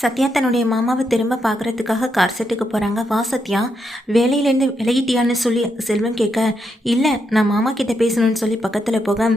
சத்யா தன்னுடைய மாமாவை திரும்ப பார்க்கறதுக்காக கார் செட்டுக்கு போகிறாங்க வா சத்யா. வேலையிலேருந்து விலகிட்டியான்னு சொல்லி செல்வம் கேட்க இல்லை நான் மாமா கிட்டே பேசணும்னு சொல்லி பக்கத்தில் போக.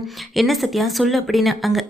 என்ன சத்யா சொல்லு அப்படின்னு அங்கே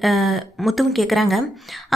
முத்துவும் கேட்குறாங்க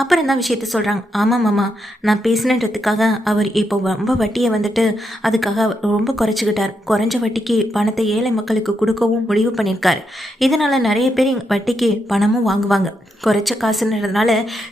அப்புறம் தான் விஷயத்த சொல்கிறாங்க ஆமாம் மாமா. நான் பேசினன்றதுக்காக அவர் இப்போ ரொம்ப வட்டியை வந்துட்டு அதுக்காக ரொம்ப குறைச்சிக்கிட்டார். குறைஞ்ச வட்டிக்கு பணத்தை ஏழை மக்களுக்கு கொடுக்கவும் முடிவு பண்ணியிருக்காரு. இதனால் நிறைய பேர் வட்டிக்கு பணமும் வாங்குவாங்க. குறைச்ச காசுன்றதுனால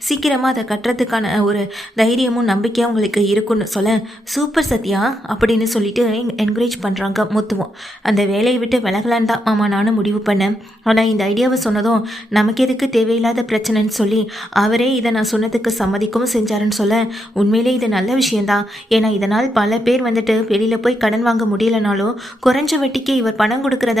சீக்கிரமாக அதை கட்டுறதுக்கான ஒரு தைரியமும் நம்பிக்கையும் உங்களுக்கு இருக்குன்னு சொல்ல சூப்பர் சத்யா அப்படின்னு சொல்லிட்டு என்கரேஜ் பண்ணுறாங்க முத்துவோம். அந்த வேலையை விட்டு விலகலான்னு தான் மாமா நானும் முடிவு பண்ணேன். ஆனால் இந்த ஐடியாவை சொன்னதும் நமக்கு எதுக்கு தேவையில்லாத பிரச்சனைன்னு சொல்லி அவரே இதை நான் சொன்னதுக்கு சம்மதிக்கவும் செஞ்சாருன்னு சொல்ல உண்மையிலே இது நல்ல விஷயம்தான். ஏன்னா இதனால் பல பேர் வந்துட்டு வெளியில் போய் கடன் வாங்க முடியலனாலும் குறைஞ்ச வட்டிக்கு இவர் பணம் கொடுக்கறத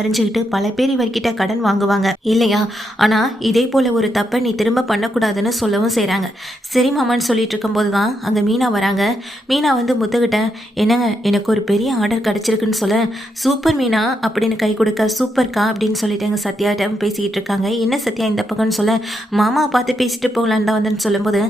அறிஞ்சுக்கிட்டு பல பேர் இவர்கிட்ட கடன் வாங்குவாங்க. இல்லையா? ஆனால் இதே போல் ஒரு தப்பை நீ திரும்ப பண்ணக்கூடாதுன்னு சொல்லவும் செய்கிறாங்க சரி மாமான்னு சொல்லிட்டு இருக்கும்போது தான் அங்கே மீனா வராங்க. மீனா வந்து முத்துக்கிட்ட என்னங்க எனக்கு ஒரு பெரிய ஆர்டர் கிடச்சிருக்குன்னு சொல்ல சூப்பர் மீனா அப்படின்னு கை கொடுக்க சூப்பர்க்கா? அப்படின்னு சொல்லிட்டு எங்கள் சத்யாட்ட பேசிக்கிட்டு இருக்காங்க. என்ன சத்யா இந்த பக்கம்னு சொல்ல மாமாவை பார்த்து பேசிட்டு போகலான்னு தான் வந்துன்னு சொல்லும்போது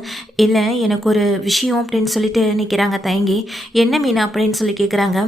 இல்லை எனக்கு ஒரு விஷயம் அப்படின்னு சொல்லிட்டு நிற்கிறாங்க தயங்கி. என்ன மீனா? அப்படின்னு சொல்லி கேட்குறாங்க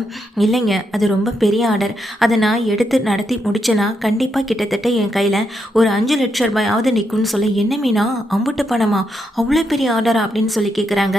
இல்லைங்க அது ரொம்ப பெரிய ஆர்டர். அதை நான் எடுத்து நடத்தி முடிச்சேன்னா கண்டிப்பாக கிட்டத்தட்ட என் கையில் ஒரு அஞ்சு லட்சம் ரூபாயாவது நிற்கும்னு சொல்ல என்ன மீனா? அம்புட்டு பணமா? அவ்வளோ பெரிய ஆர்டரா? அப்படின்னு சொல்லி கேட்குறாங்க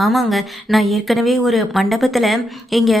ஆமாங்க நான் ஏற்கனவே ஒரு மண்டபத்தில் இங்கே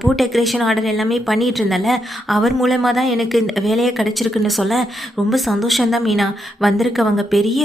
பூ டெக்கரேஷன் ஆர்டர் எல்லாமே பண்ணிகிட்டு இருந்தேன்ல. அவர் மூலமாக தான் எனக்கு இந்த வேலையை கிடச்சிருக்குன்னு சொல்ல ரொம்ப சந்தோஷம்தான் மீனா. வந்திருக்கவங்க பெரிய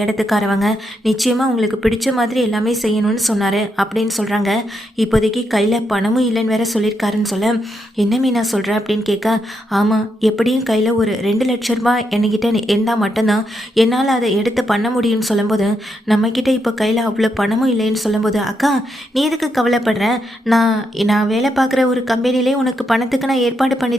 இடத்துக்காரவங்க. நிச்சயமாக உங்களுக்கு பிடிச்ச மாதிரி எல்லாமே செய்யணும்னு சொன்னார் அப்படின்னு சொல்கிறாங்க இப்போதைக்கு கையில் பணமும் இல்லைன்னு வேற சொல்லியிருக்காருன்னு சொல்ல என்ன மீனா சொல்கிற அப்படின்னு கேட்க ஆமாம் எப்படியும் கையில் ஒரு ரெண்டு லட்ச ரூபாய் என்கிட்ட இருந்தால் மட்டும்தான் என்னால் அதை எடுத்து பண்ண முடியும்னு சொல்லும்போது நம்மக்கிட்ட இப்போ கையில் அவ்வளோ பணமும் இல்லைன்னு சொல்லும்போது அக்கா நீ எதுக்கு கவலைப்படுற? நான் நான் வேலை பார்க்குற ஒரு கம்பெனிலே உனக்கு பணத்துக்கு நான் ஏற்பாடு பண்ணி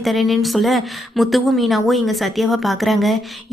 தரேன்னு சொல்ல முத்துவும் மீனாவும் இங்கே சத்யாவை பார்க்குறாங்க.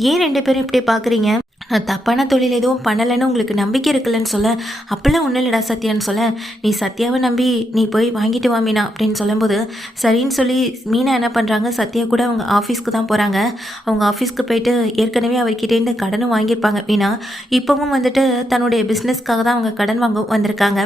ஏன் ரெண்டு பேரும் இப்படி பார்க்குறீங்க? நான் தப்பான தொழில் எதுவும் பண்ணலைன்னு உங்களுக்கு நம்பிக்கை இருக்குல்லன்னு சொல்ல அப்போல்லாம் ஒன்றும் இல்லைடா சத்யான்னு சொல்ல. நீ சத்யாவை நம்பி நீ போய் வாங்கிட்டு வா மீனா அப்படின்னு சொல்லும்போது சரின்னு சொல்லி மீனா என்ன பண்ணுறாங்க சத்யா கூட அவங்க ஆஃபீஸ்க்கு தான் போகிறாங்க அவங்க ஆஃபீஸ்க்கு போயிட்டு ஏற்கனவே அவர்கிட்டேருந்து கடனும் வாங்கியிருப்பாங்க மீனா. இப்போவும் வந்துட்டு தன்னுடைய பிஸ்னஸ்க்காக தான் அவங்க கடன் வாங்க வந்திருக்காங்க.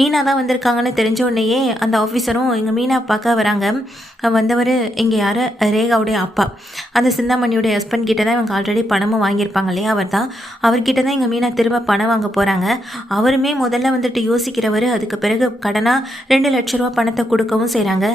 மீனா தான் வந்திருக்காங்கன்னு தெரிஞ்ச உடனேயே அந்த ஆஃபீஸரும் எங்கள் மீனா பார்க்க வராங்க. வந்தவர் இங்கே யார்? ரேகாவுடைய அப்பா. அந்த சிந்தாமணியுடைய ஹஸ்பண்ட் கிட்ட தான் இவங்க ஆல்ரெடி பணமும் வாங்கியிருப்பாங்க இல்லையா? அவர் தான் அவர்கிட்ட தான் எங்கள் மீனா திரும்ப பணம் வாங்க போகிறாங்க அவருமே முதல்ல வந்துட்டு யோசிக்கிறவர். அதுக்கு பிறகு கடனாக ரெண்டு லட்ச ரூபா பணத்தை கொடுக்கவும் செய்கிறாங்க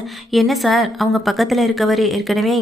என்ன சார்? அவங்க பக்கத்தில் இருக்கவர் ஏற்கனவே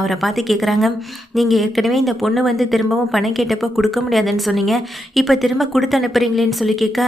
அவரை பார்த்து கேட்குறாங்க நீங்கள் ஏற்கனவே இந்த பொண்ணு வந்து திரும்பவும் பணம் கேட்டப்போ கொடுக்க முடியாதுன்னு சொன்னீங்க. இப்போ திரும்ப கொடுத்து அனுப்புறீங்களேன்னு சொல்லி கேட்க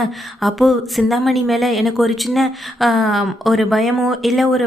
அப்போது சிந்தாமணி மேலே எனக்கு ஒரு சின்ன ஒரு பயமோ இல்லை ஒரு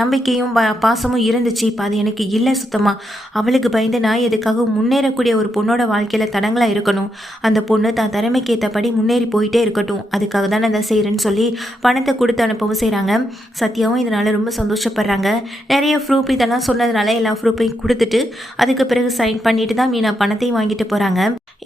நம்பிக்கையும் பாசமும் இருந்துச்சு. இப்போ அது எனக்கு இல்லை சுத்தமாக அவளுக்கு பயந்து நான் எதுக்காக முன்னேறக்கூடிய ஒரு பொண்ணோட வாழ்க்கையில் தடங்களாக இருக்கணும். அந்த பொண்ணு தான் திறமைக்கு ஏற்றபடி முன்னேறி போயிட்டே இருக்கட்டும். அதுக்காக தான் இதை செய்கிறேன்னு சொல்லி பணத்தை கொடுத்து அனுப்பவும் செய்கிறாங்க சத்யாவும் இதனால் ரொம்ப சந்தோஷப்படுறாங்க. நிறைய ப்ரூஃப் இதெல்லாம் சொன்னதுனால எல்லா ப்ரூஃபையும் கொடுத்துட்டு அதுக்கு பிறகு சைன் பண்ணிட்டு தான் மீனா பணத்தையும் வாங்கிட்டு போகிறாங்க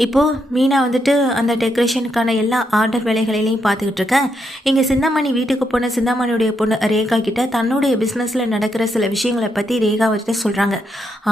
இப்போது மீனா வந்துட்டு அந்த டெக்கரேஷனுக்கான எல்லா ஆர்டர் வேலைகளையும் பார்த்துக்கிட்டு இருக்கேன் இங்கே சிந்தாமணி வீட்டுக்கு போன சிந்தாமணியுடைய பொண்ணு ரேகா கிட்ட தன்னுடைய பிஸ்னஸில் நடக்கிற சில விஷயங்களை பற்றி ரேகா வச்சுட்டு சொல்கிறாங்க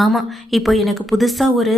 ஆமாம் இப்போ எனக்கு புதுசாக ஒரு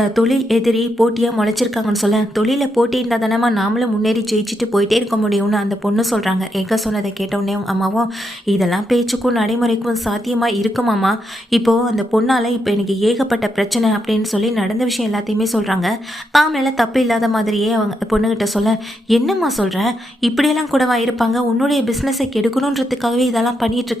தொழில் எதிரி போட்டியாக முளைச்சிருக்காங்கன்னு சொல்ல தொழிலில் போட்டி இருந்தால் தானேம்மா நாமளும் முன்னேறி ஜெயிச்சுட்டு போயிட்டே இருக்க முடியும்னு அந்த பொண்ணு சொல்கிறாங்க எங்கே சொன்னதை கேட்டவுடனே அம்மாவும் இதெல்லாம் பேச்சுக்கும் நடைமுறைக்கும் சாத்தியமாக இருக்குமாம்மா? இப்போது அந்த பொண்ணால் இப்போ எனக்கு ஏகப்பட்ட பிரச்சனை அப்படின்னு சொல்லி நடந்த விஷயம் எல்லாத்தையுமே சொல்கிறாங்க தான் மேலே தப்பு இல்லாத மாதிரியே அவங்க பொண்ணுகிட்ட சொல்ல என்னம்மா சொல்கிறேன் இப்படியெல்லாம் கூடவா இருப்பாங்க? உன்னுடைய பிஸ்னஸை கெடுக்கணுன்றதுக்காகவே இதெல்லாம் பண்ணிகிட்ருக்காங்க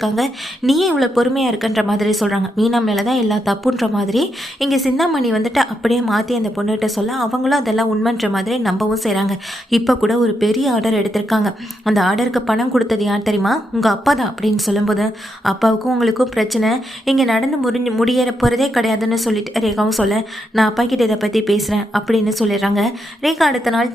இருக்காங்க நீயே இவ்வளோ பொறுமையாக இருக்குன்ற மாதிரி சொல்கிறாங்க மீனா மேலே தான் எல்லா தப்புன்ற மாதிரி இங்கே சிந்தாமணி வந்துட்டு அப்படியே மாற்றி அந்த பொண்ணுகிட்ட சொல்ல அவங்களும் அதெல்லாம் உண்மைன்ற மாதிரி நம்பவும் செய்கிறாங்க இப்போ கூட ஒரு பெரிய ஆர்டர் எடுத்திருக்காங்க. அந்த ஆர்டருக்கு பணம் கொடுத்தது யார் தெரியுமா? உங்கள் அப்பா தான் அப்படின்னு சொல்லும்போது அப்பாவுக்கும் உங்களுக்கும் பிரச்சனை. இங்கே நடந்து முடிஞ்சு முடியற போகிறதே கிடையாதுன்னு சொல்லிட்டு ரேகாவும் சொல்ல நான் அப்பா கிட்ட இதை பற்றி பேசுகிறேன் அப்படின்னு சொல்லிடுறாங்க. ரேகா அடுத்த நாள்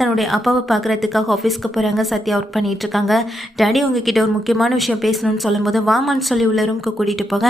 தன்னுடைய அப்பாவை பார்க்குறதுக்காக ஆஃபீஸ்க்கு போகிறாங்க சத்யா ஒர்க் பண்ணிட்டு இருக்காங்க. டாடி உங்ககிட்ட ஒரு முக்கியமான விஷயம் பேசணும்னு சொல்லும்போது வாமான்னு சொல்லி உள்ள ரூமுக்கு கூட்டிகிட்டு போக.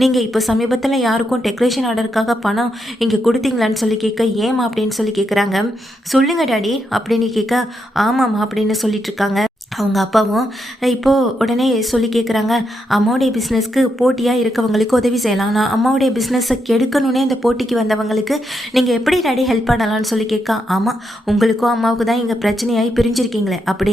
நீங்கள் இப்போ சமீபத்தில் யாருக்கும் டெக்கரேஷன் ஆர்டருக்காக பணம் இங்கே கொடுத்தீங்களான்னு சொல்லி கேட்க ஏமா அப்படின்னு சொல்லி கேட்குறாங்க சொல்லுங்க டாடி. அப்படின்னு கேட்க ஆமாம் அப்படின்னு சொல்லிட்டு இருக்காங்க. அவங்க அப்பாவும் இப்போது உடனே சொல்லி கேட்குறாங்க அம்மாவுடைய பிஸ்னஸ்க்கு போட்டியாக இருக்கவங்களுக்கு உதவி செய்யலாம். நான் அம்மாவுடைய பிஸ்னஸை கெடுக்கணுன்னே இந்த போட்டிக்கு வந்தவங்களுக்கு நீங்கள் எப்படி டாடி ஹெல்ப் பண்ணலாம்னு சொல்லி கேட்கா ஆமாம் உங்களுக்கும் அம்மாவுக்கு தான் இங்கே பிரச்சனையாகி பிரிஞ்சிருக்கீங்களே. அப்படி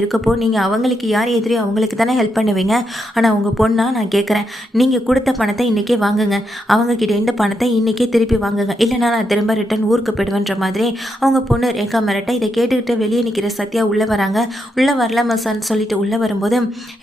இருக்கப்போ நீங்கள் அவங்களுக்கு யார் எதிரி அவங்களுக்கு தானே ஹெல்ப் பண்ணுவீங்க. ஆனால் உங்கள் பொண்ணாக நான் கேட்குறேன் நீங்கள் கொடுத்த பணத்தை இன்றைக்கே வாங்குங்க. அவங்கக்கிட்ட இந்த பணத்தை இன்றைக்கே திருப்பி வாங்குங்க. இல்லைனா நான் திரும்ப ரிட்டன் ஊருக்கு போயிடுவேன்ற மாதிரி அவங்க பொண்ணு ரேகா மிரட்ட இதை கேட்டுக்கிட்டு வெளியே நிற்கிற சத்யா உள்ளே வராங்க. உள்ளே வரலாமா சார்னு சொல்லிட்டு உள்ளே வரும்போது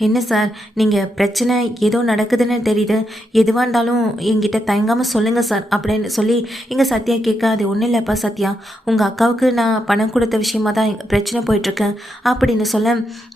என்ன சார் நீங்கள் பிரச்சனை ஏதோ நடக்குதுன்னு தெரியுது. எதுவாக இருந்தாலும் என்கிட்ட தயங்காமல் சொல்லுங்கள் சார் அப்படின்னு சொல்லி இங்கே சத்யா கேட்க அது ஒன்றும் இல்லைப்பா சத்யா. உங்கள் அக்காவுக்கு நான் பணம் கொடுத்த விஷயமா தான் பிரச்சனை போயிட்டுருக்கேன் அப்படின்னு சொல்ல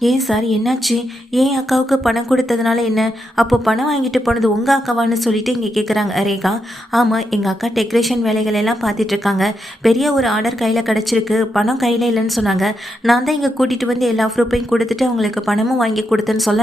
ஏன் சார் என்னாச்சு? ஏன் அக்காவுக்கு பணம் கொடுத்ததுனால என்ன? அப்போ பணம் வாங்கிட்டு போனது உங்கள் அக்காவான்னு சொல்லிட்டு இங்கே கேட்குறாங்க ரேகா. ஆமாம் எங்கள் அக்கா டெக்கரேஷன் வேலைகள் எல்லாம் பார்த்துட்டு இருக்காங்க. பெரிய ஒரு ஆர்டர் கையில் கிடச்சிருக்கு. பணம் கையில் இல்லைன்னு சொன்னாங்க. நான் தான் இங்கே கூட்டிகிட்டு வந்து எல்லா ப்ரூஃபையும் கொடுத்துட்டு அவங்களுக்கு பணமும் வாங்கி கொடுத்தேன்னு சொல்ல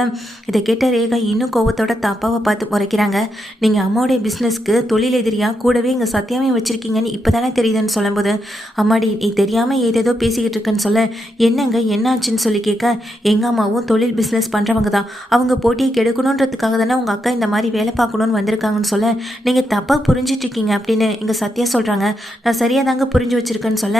இதை கேட்ட ரேகா இன்னும் கோவத்தோட தாப்பாவை பார்த்து முறைக்கிறாங்க. நீங்கள் அம்மாவுடைய பிஸ்னஸ்க்கு தொழில் எதிரியாக கூடவே இங்கே சத்தியாவையும் வச்சுருக்கீங்கன்னு இப்போ தானே தெரியுதுன்னு சொல்லும்போது அம்மாடி நீ தெரியாமல் ஏதேதோ பேசிக்கிட்டு இருக்கேன்னு சொல்ல என்னங்க என்னாச்சுன்னு சொல்லி கேட்க எங்கள் அம்மாவும் தொழில் பிஸ்னஸ் பண்ணுறவங்க தான். அவங்க போட்டியை கெடுக்கணுன்றதுக்காக தானே உங்கள் அக்கா இந்த மாதிரி வேலை பார்க்கணுன்னு வந்திருக்காங்கன்னு சொல்ல நீங்கள் தப்பாக புரிஞ்சிட்டு இருக்கீங்க அப்படின்னு இங்கே சத்யா சொல்கிறாங்க நான் சரியாக தாங்க புரிஞ்சு வச்சுருக்கேன்னு சொல்ல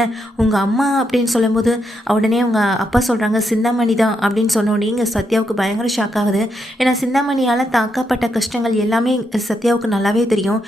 உங்கள் அம்மா அப்படின்னு சொல்லும்போது உடனே அவங்க அப்பா சொல்கிறாங்க சிந்தாமணி தான் அப்படின்னு சொன்னோடனே இங்கே சத்யாவுக்கு பயங்கர ஷாக் ஆகுது. ஏன்னா சிந்தாமணியால் தாக்கப்பட்ட கஷ்டங்கள் எல்லாமே சத்யாவுக்கு நல்லாவே தெரியும்.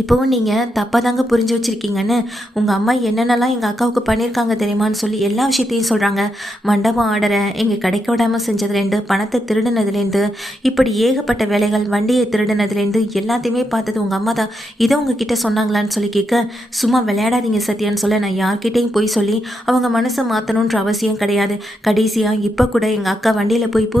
இப்போவும் நீங்கள் தப்பாக தாங்க புரிஞ்சு வச்சுருக்கீங்கன்னு உங்கள் அம்மா என்னென்னலாம் எங்கள் அக்காவுக்கு பண்ணியிருக்காங்க தெரியுமான்னு சொல்லி எல்லா விஷயத்தையும் சொல்கிறாங்க மண்டபம் ஆர்டரை எங்கள் கிடைக்க விடாமல் செஞ்சதுலேருந்து பணத்தை திருடினதுலேருந்து இப்படி ஏகப்பட்ட வேலைகள் வண்டியை திருடினதுலேருந்து எல்லாத்தையுமே பார்த்தது உங்கள் அம்மா தான். இதை உங்ககிட்ட சொன்னாங்களான்னு சொல்லி கேட்க சும்மா விளையாடாதீங்க சத்யான்னு சொல்ல நான் யார்கிட்டையும் போய் சொல்லி அவங்க மனசை மாற்றணுன்ற அவசியம் கிடையாது. கடைசியாக இப்போ கூட எங்கள் அக்கா வண்டியில் போய் பூ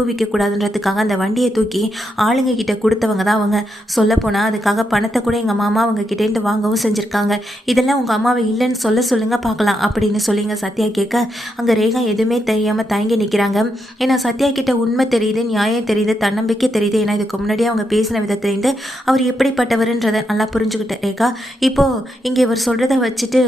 விற்கக்கூடாதுன்றதுக்காக அந்த வண்டியை தூக்கி ஆளுங்க கிட்ட கொடுத்தவங்க தான் அவங்க. சொல்லப்போனால் அதுக்காக பணத்தை கூட எங்கள் மாமா அவங்க கிட்டேருந்து வாங்கவும் செஞ்சுருக்காங்க. இதெல்லாம் உங்கள் அம்மாவை இல்லைன்னு சொல்ல சொல்லுங்கள் பார்க்கலாம் அப்படின்னு சொல்லிங்க சத்யா கேட்க. அங்கே ரேகா எதுவுமே தெரியாமல் தயங்கி நிற்கிறாங்க ஏன்னா சத்யா கிட்ட உண்மை தெரியுது நியாயம் தெரியுது தன்னம்பிக்கை தெரியுது ஏன்னா இதுக்கு முன்னாடியே அவங்க பேசின விதத்துலேருந்து அவர் எப்படிப்பட்டவருன்றதை நல்லா புரிஞ்சுக்கிட்ட. ரேகா இப்போது இங்கே இவர் சொல்கிறத வச்சுட்டு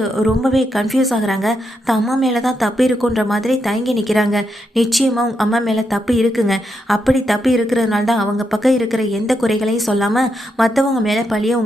ரொம்பவே கன்ஃபியூஸ் ஆகுறாங்க. தான் அம்மா மேலே தான் தப்பு இருக்குன்ற மாதிரி தயங்கி நிற்கிறாங்க நிச்சயமாக உங்கள் அம்மா மேலே தப்பு இருக்குங்க. அப்படி தப்பு இருக்கிறதுனால தான் அவங்க பக்கம் இருக்கிற எந்த குறைகளையும் சொல்லாமல் மற்றவங்க மேலே பழியை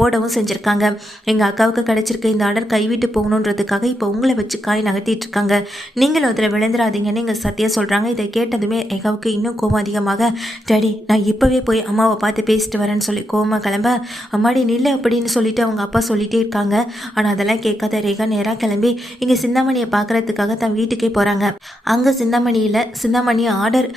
போடவும் செஞ்சுருக்காங்க. எங்கள் அக்காவுக்கு கிடச்சிருக்க இந்த ஆர்டர் கைவிட்டு போகணுன்றதுக்காக இப்போ உங்களை வச்சு காய் நகர்த்திட்டு இருக்காங்க நீங்களும் அதில் விழுந்துடாதீங்கன்னு எங்கள் சத்யா சொல்கிறாங்க இதை கேட்டதுமே ரேகாவுக்கு இன்னும் கோபம் அதிகமாக டேடி நான் இப்போவே போய் அம்மாவை பார்த்து பேசிட்டு வரேன்னு சொல்லி கோபமாக கிளம்ப. அம்மாடி நில்லு அப்படின்னு சொல்லிட்டு அவங்க அப்பா சொல்லிகிட்டே இருக்காங்க. ஆனால் அதெல்லாம் கேட்காத ரேகா நேராக கிளம்பி இங்கே சிந்தாமணியை பார்க்கறதுக்காக தன் வீட்டுக்கே போகிறாங்க அங்கே சிந்தாமணியில் சிந்தாமணி ஆர்டர்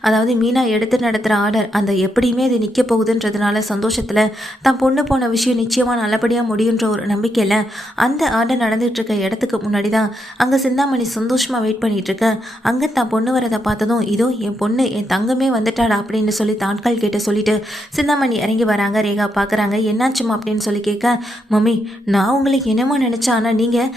அதாவது மீனா எடுத்து நடத்துகிற ஆர்டர் அந்த எப்படியுமே அது நிற்க போகுதுன்றதுனால சந்தோஷத்தில் தான் பொண்ணு போன விஷயம் நிச்சயமாக நல்லபடியாக முடியுன்ற ஒரு நம்பிக்கையில் அந்த ஆர்டர் நடந்துட்டு இருக்க இடத்துக்கு முன்னாடி தான் அங்கே சிந்தாமணி சந்தோஷமாக வெயிட் பண்ணிகிட்ருக்கேன் இருக்க அங்கே தான் பொண்ணு வரதை பார்த்ததும் இதோ என் பொண்ணு என் தங்கமே வந்துட்டாடா அப்படின்னு சொல்லி தாட்கள் கிட்ட சொல்லிட்டு சிந்தாமணி இறங்கி வராங்க ரேகா பார்க்குறாங்க என்னாச்சுமா அப்படின்னு சொல்லி கேட்க மம்மி நான் உங்களுக்கு என்னமோ நினச்சேன். ஆனால் நீங்கள்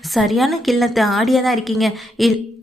சரியான கில்லத்தை ஆடியாக தான் இருக்கீங்க. இல்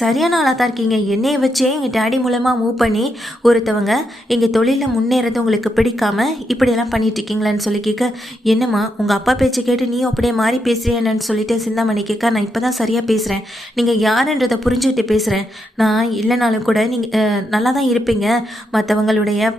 சரியான ஆளாக தான் இருக்கீங்க. என்னையை வச்சே எங்கள் டேடி மூலமாக மூவ் பண்ணி ஒருத்தவங்க எங்கள் தொழிலில் முன்னேறது உங்களுக்கு பிடிக்காமல் இப்படியெல்லாம் பண்ணிட்டு இருக்கீங்களான்னு சொல்லி கேட்க என்னம்மா உங்கள் அப்பா பேச்சு கேட்டு நீ அப்படியே மாறி பேசுறியான்னு சொல்லிட்டு சிந்தாமணி கேட்க நான் இப்போ தான் சரியாக பேசுகிறேன் நீங்கள் யாருன்றதை புரிஞ்சுக்கிட்டு பேசுகிறேன் நான் இல்லைனாலும் கூட நீங்கள் நல்லா தான் இருப்பீங்க. மற்றவங்களுடைய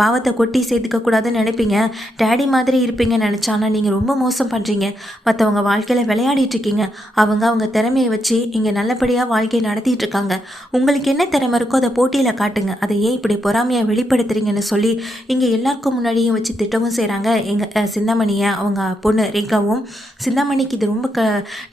பாவத்தை கொட்டி சேர்த்துக்க கூடாதுன்னு நினைப்பீங்க. டேடி மாதிரி இருப்பீங்கன்னு நினச்சா ஆனால் நீங்கள் ரொம்ப மோசம் பண்ணுறீங்க மற்றவங்க வாழ்க்கையில் விளையாடிட்டு இருக்கீங்க. அவங்க அவங்க திறமையை வச்சு இங்கே நல்லபடியாக வாழ்க்கையை நடத்திட்டு இருக்காங்க உங்களுக்கு என்ன திறமை இருக்கோ அதை போட்டியில் காட்டுங்க. அதை ஏன் இப்படி பொறாமையாக வெளிப்படுத்துறீங்கன்னு சொல்லி இங்கே எல்லாருக்கும் முன்னாடியும் வச்சு திட்டமும் செய்கிறாங்க எங்கள் சிந்தாமணியை அவங்க பொண்ணு ரேகாவும். சிந்தாமணிக்கு இது ரொம்ப க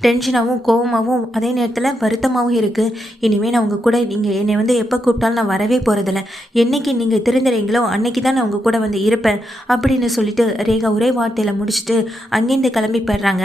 டென்ஷனாகவும் கோவமாகவும் அதே நேரத்தில் வருத்தமாகவும் இருக்குது இனிமேல் நான் உங்கள் கூட நீங்கள் என்னை வந்து எப்போ கூப்பிட்டாலும் நான் வரவே போகிறதில்ல என்னைக்கு நீங்கள் திருந்துறீங்களோ அன்னைக்கு தான் நான் உங்கள் கூட வந்து இருப்பேன் அப்படின்னு சொல்லிட்டு ரேகா ஒரே வார்த்தையில் முடிச்சுட்டு அங்கேருந்து கிளம்பி போயிடுறாங்க.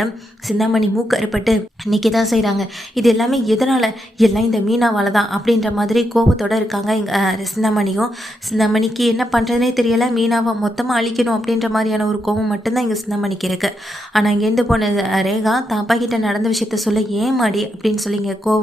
சிந்தாமணி மூக்கறுப்பட்டு இன்னைக்கு தான் செய்கிறாங்க இது எல்லாமே எதனால்? எல்லாம் இந்த மீனாவால் தான் அப்படின்ற மாதிரி கோபத்தோடு இருக்காங்க எங்கள் சிந்தாமணியும். சிந்தாமணிக்கு என்ன பண்ணுறதுனே தெரியலை. மீனாவை மொத்தமாக அழிக்கணும் அப்படின்ற மாதிரியான ஒரு கோபம் மட்டும்தான் இங்கே சிந்தாமணிக்கு இருக்குது ஆனால் இங்கேருந்து போன ரேகா தான் அப்பா கிட்ட நடந்த விஷயத்த சொல்ல ஏன் மாடி அப்படின்னு சொல்லி இங்கே கோ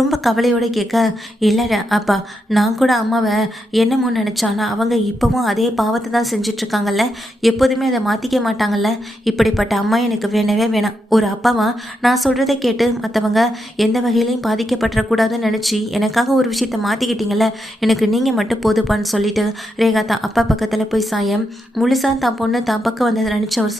ரொம்ப கவலையோடு கேட்க இல்லை அப்பா நான் கூட அம்மாவை என்னமோ நினச்சானா. அவங்க இப்போவும் அதே பாவத்தை தான் செஞ்சிட்ருக்காங்கல்ல. எப்போதுமே அதை மாற்றிக்க மாட்டாங்கல்ல. இப்படிப்பட்ட அம்மா எனக்கு வேணவே வேணாம். ஒரு அப்பாவா நான் சொல்கிறத கேட்டு மற்றவங்க எந்த வகையிலையும் பாதிக்கப்பட்டுறக்கூடாது. இருக்கக்கூடாதுன்னு நினச்சி எனக்காக ஒரு விஷயத்த மாற்றிக்கிட்டீங்கல்ல எனக்கு நீங்கள் மட்டும் போதுப்பான்னு சொல்லிட்டு ரேகா தான் அப்பா பக்கத்தில் போய் சாயம் முழுசாக தான் பொண்ணு தான் பக்கம் வந்ததை நினச்சி அவர்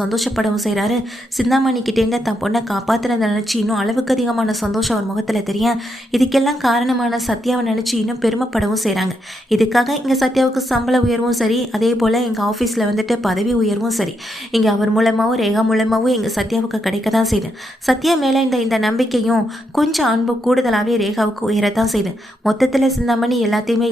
சந்தோஷப்படவும் செய்கிறாரு சிந்தாமணி கிட்டேருந்து தான் பொண்ணை காப்பாற்றுறதை நினச்சி இன்னும் அளவுக்கு அதிகமான சந்தோஷம் அவர் முகத்தில் தெரியும். இதுக்கெல்லாம் காரணமான சத்யாவை நினச்சி இன்னும் பெருமைப்படவும் செய்கிறாங்க இதுக்காக இங்கே சத்யாவுக்கு சம்பள உயர்வும் சரி அதே போல் எங்கள் ஆஃபீஸில் வந்துட்டு பதவி உயர்வும் சரி. இங்கே அவர் மூலமாகவும் ரேகா மூலமாகவும் எங்கள் சத்யாவுக்கு கிடைக்க தான் செய்யுது. சத்யா மேலே இந்த இந்த நம்பிக்கையும் கொஞ்சம் அன்பு கூடுதலாகவே ரேகாவுக்கு உயரத்தான் செய்யுது மொத்தத்தில் சிந்தாமணி எல்லாத்தையுமே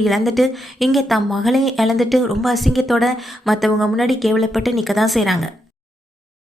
இழந்துட்டு இங்கே தம் மகளையும் இழந்துட்டு ரொம்ப அசிங்கத்தோட மற்றவங்க முன்னாடி கேவலப்பட்டு நிற்க தான் செய்கிறாங்க